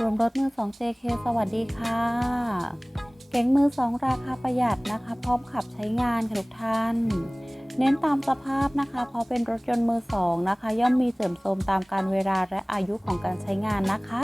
รวมรถมือ2 JK สวัสดีค่ะ เก๋งมือ2ราคาประหยัดนะคะ พร้อมขับใช้งานค่ะทุกท่าน เน้นตามสภาพนะคะ เพราะเป็นรถยนต์มือ2นะคะ ย่อมมีเสื่อมโทรมตามการเวลาและอายุของการใช้งานนะคะ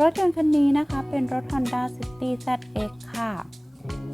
รถยนต์คันนี้นะคะเป็นรถ Honda City ZX ค่ะ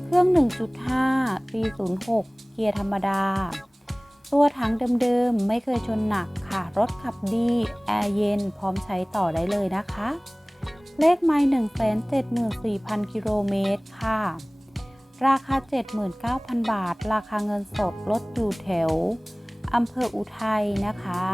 เครื่อง 1.5 ปี 06 เกียร์ธรรมดา ตัวถังเดิมๆ ไม่เคยชนหนักค่ะ รถขับดี แอร์เย็น พร้อมใช้ต่อได้เลยนะคะ เลขไมล์174,000 กิโลเมตรค่ะ ราคา 79,000 บาท ราคาเงินสดรถอยู่แถวอำเภออุทัยนะคะ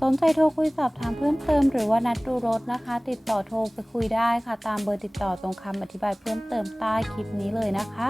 สนใจโทรคุยสอบถามเพิ่มเติมหรือว่านัดดูรถนะคะ ติดต่อโทรไปคุยได้ค่ะ ตามเบอร์ติดต่อตรงคำอธิบายเพิ่มเติมใต้คลิปนี้เลยนะคะ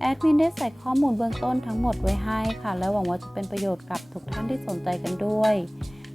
แอดมินได้ใส่ข้อมูลเบื้องต้นทั้งหมดไว้ให้ค่ะ และหวังว่าจะเป็นประโยชน์กับทุกท่านที่สนใจกันด้วย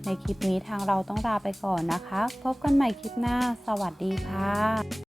ในคลิปนี้ทางเราต้องลาไปก่อนนะคะ พบกันใหม่คลิปหน้า สวัสดีค่ะ